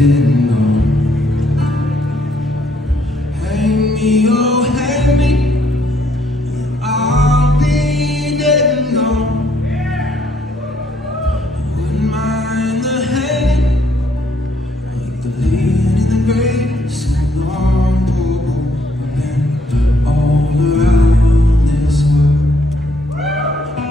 didn't know. Hang me, oh, hang.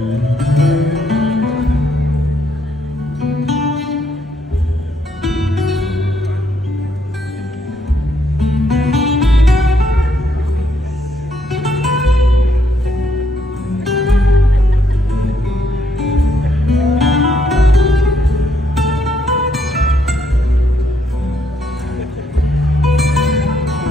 Amen.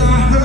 I heard